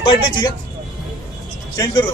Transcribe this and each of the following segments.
सकाळी द्यायची का चेंज करू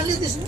halledesin.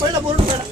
Böyle bunu böyle.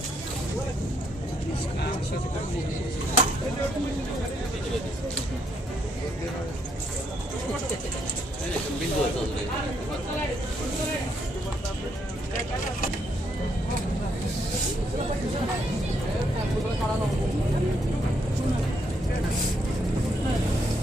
Thank you.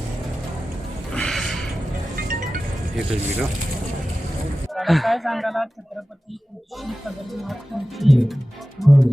का? आता काय सांगायला छत्रपती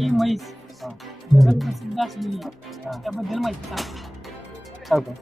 ही म्हैस जगात प्रसिद्ध असलेली त्याबद्दल माहिती सांग.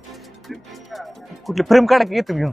कुठले फ्रेम काढा की येतो घेऊन.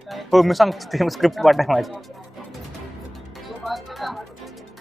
काय? हो मी सांगतो ते स्क्रिप्ट पाठ आहे माझी.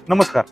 नमस्कार.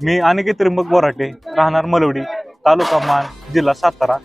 मी अनिकेत त्रिंबक बोराटे राहणार मलवडी तालुका मान जिल्हा सातारा.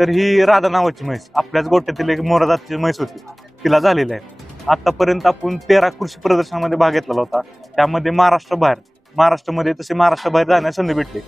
तर ही राधा नावाची म्हैस आपल्याच गोट्यातील एक मोराजाची म्हैस होती. तिला झालेली आहे. आतापर्यंत आपण तेरा कृषी प्रदर्शनामध्ये भाग घेतलेला होता. त्यामध्ये महाराष्ट्र बाहेर महाराष्ट्रामध्ये तसे महाराष्ट्र बाहेर जाण्यास संधी भेटली.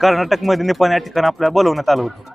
कर्नाटकमध्ये निपाण या ठिकाणी आपल्याला बोलवण्यात आलं होतं.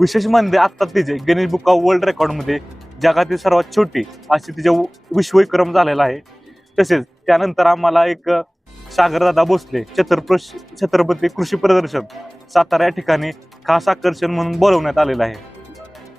विशेष म्हणजे आत्ता तिचे गणेश बुक ऑफ वर्ल्ड रेकॉर्डमध्ये जगातील सर्वात छोटी अशी तिचे विश्वविक्रम झालेला आहे. तसेच त्यानंतर आम्हाला एक सागरदादा भोसले छत्रप छत्रपती कृषी प्रदर्शन सातारा या ठिकाणी खास आकर्षण म्हणून बोलवण्यात आलेलं आहे.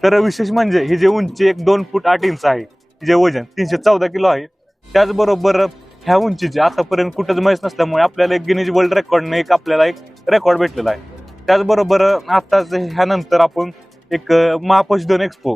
तर विशेष म्हणजे ही जे उंची एक दोन फूट आठ इंच आहे जे वजन तीनशे चौदा किलो आहे त्याचबरोबर ह्या उंचीची आतापर्यंत कुठंच माहीत नसल्यामुळे आपल्याला एक गिनीज वर्ल्ड रेकॉर्डने एक आपल्याला एक रेकॉर्ड भेटलेला आहे. त्याचबरोबर आताच ह्यानंतर आपण एक महापशुधन एक्सपो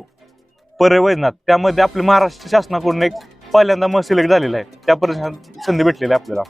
पर्यवजनात त्यामध्ये आपल्या महाराष्ट्र शासनाकडून एक पहिल्यांदा मग सिलेक्ट झालेला आहे. त्या पर्यंत संधी भेटलेली आहे आपल्याला.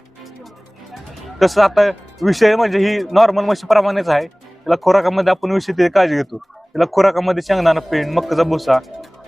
तसं आता विषय म्हणजे ही नॉर्मल म्हशीप्रमाणेच आहे. त्याला खोराकामध्ये आपण विषय ते काळजी घेतो. त्याला खोराकामध्ये शेंगदाणा पेंट मक्काचा भुसा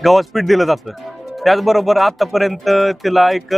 गव्हाचं पीठ दिलं जातं. त्याचबरोबर आतापर्यंत तिला एक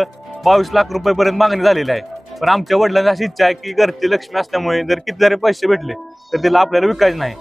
बावीस लाख रुपयेपर्यंत मागणी झालेली आहे. पण आमच्या वडिलांची अशी इच्छा आहे की घरची लक्ष्मी असल्यामुळे जर किती जरी पैसे भेटले तर तिला आपल्याला विकायचं नाही.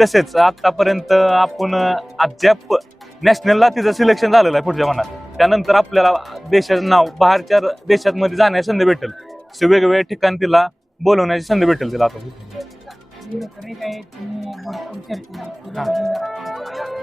तसेच आतापर्यंत आपण अद्याप नॅशनलला तिचं सिलेक्शन झालेलं आहे पुढच्या मनात. त्यानंतर आपल्याला देशाचं नाव बाहेरच्या देशांमध्ये जाण्याची संधी भेटेल. असे वेगवेगळ्या ठिकाणी तिला बोलवण्याची संधी भेटेल तिला आता.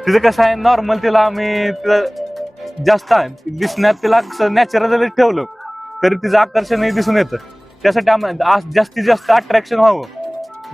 तिचं कसं आहे नॉर्मल तिला आम्ही तिला जास्त आहे. दिसण्यात तिला नॅचरल जरी ठेवलं तरी तिचं आकर्षणही दिसून येतं. त्यासाठी आम्हाला जास्तीत जास्त अट्रॅक्शन व्हावं.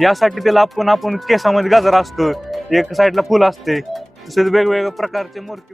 यासाठी तिला आपण आपण केसामध्ये गाजरा असतो एक साईडला फुल असते. तसेच वेगवेगळ्या प्रकारचे मूर्ती